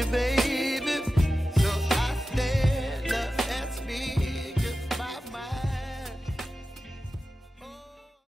you, baby.